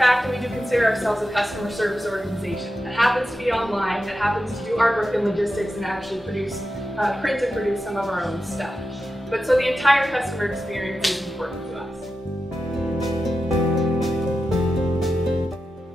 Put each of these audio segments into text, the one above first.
fact, that we do consider ourselves a customer service organization that happens to be online, that happens to do artwork and logistics and actually produce, uh, print and produce some of our own stuff. But so the entire customer experience is important to us.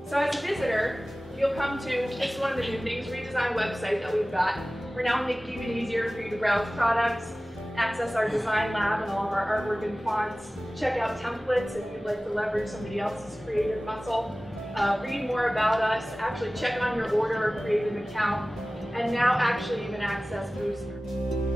So as a visitor, you'll come to, this is one of the new things, redesigned website that we've got. We're now making it even easier for you to browse products, access our design lab and all of our artwork and fonts, check out templates if you'd like to leverage somebody else's creative muscle, uh, read more about us, actually check on your order or create an account, and now actually even access Booster.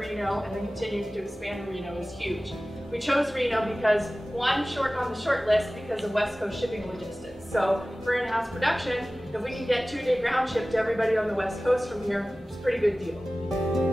Reno and then continuing to expand Reno is huge. We chose Reno because one, short on the short list because of West Coast shipping logistics. So for in-house production, if we can get two-day ground ship to everybody on the West Coast from here, it's a pretty good deal.